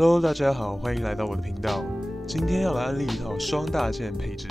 Hello，大家好，欢迎来到我的频道。今天要来安利一套双大件配置。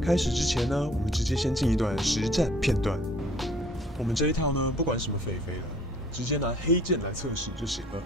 开始之前呢，我们直接先进一段实战片段。我们这一套呢，不管什么肥肥的，直接拿黑剑来测试就行了。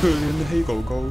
可怜的黑狗狗，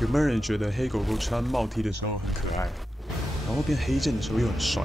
有没有人觉得黑狗狗穿帽 T 的时候很可爱，然后变黑剑的时候又很帅？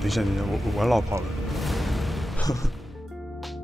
等一下，等一下，我我要绕跑了。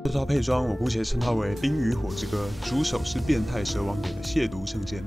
这套配装我姑且称它为《冰与火之歌》，主手是变态蛇王给的亵渎圣剑，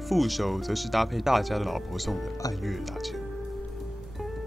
副手则是搭配大家的老婆送的暗月大剑。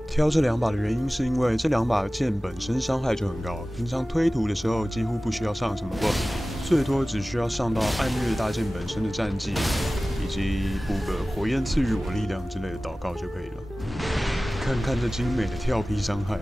挑这两把的原因是因为这两把剑本身伤害就很高，平常推图的时候几乎不需要上什么 buff，最多只需要上到暗月大剑本身的战绩，以及补个火焰赐予我力量之类的祷告就可以了。看看这精美的跳劈伤害，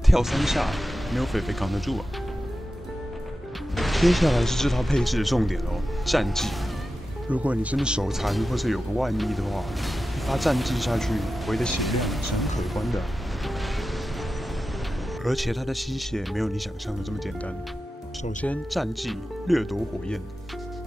跳三下没有菲菲扛得住啊！接下来是这套配置的重点哦，战绩。如果你真的手残或者有个万一的话，一发战绩下去，回的血量是很可观的。而且它的吸血没有你想象的这么简单。首先，战绩掠夺火焰，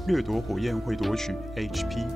掠夺火焰会夺取 HP。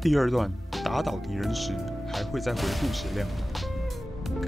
第二段，打倒敌人时还会再回复血量。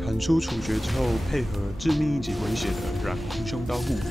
砍出处决之后，配合致命一击回血的染红凶刀护符，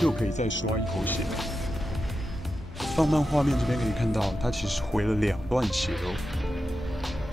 又可以再刷一口血。放慢画面这边可以看到，它其实回了两段血哦。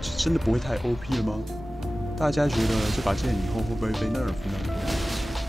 这真的不会太 OP 了吗？大家觉得这把剑以后会不会被 nerf 呢？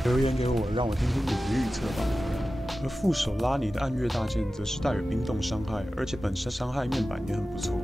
留言给我，让我听听你的预测吧。而副手拉尼的暗月大剑则是带有冰冻伤害，而且本身伤害面板也很不错。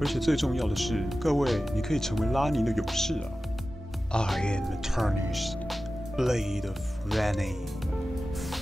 而且最重要的是，各位你可以成为拉尼的勇士啊！I am the tarnished blade of Rani。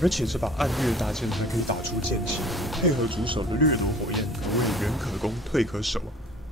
而且这把暗月大剑还可以打出剑气，配合主手的掠夺火焰，可谓远可攻，退可守！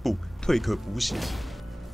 不，退可补血。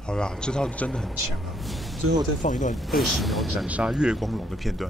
好啦，这套真的很强啊！最后再放一段二十秒斩杀月光龙的片段。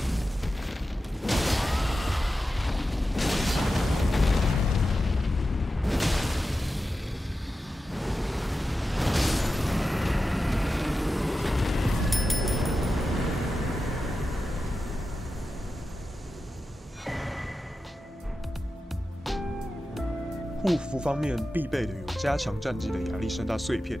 护符方面必备的有加强战绩的亚历山大碎片，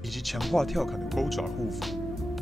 以及强化跳砍的钩爪护符。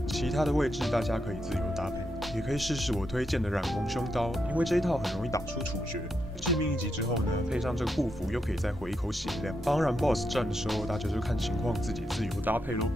其他的位置大家可以自由搭配，也可以试试我推荐的染红胸刀，因为这一套很容易打出处决。致命一击之后呢，配上这个护符又可以再回一口血量。当然，BOSS 战的时候大家就看情况自己自由搭配喽。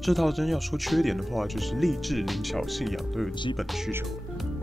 这套真要说缺点的话，就是励志、灵巧、信仰都有基本的需求，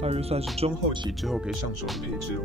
大约算是中后期之后可以上手的配置哦。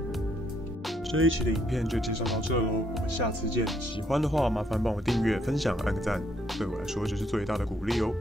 这一期的影片就介绍到这喽，我们下次见。喜欢的话，麻烦帮我订阅、分享、按个赞，对我来说就是最大的鼓励哦。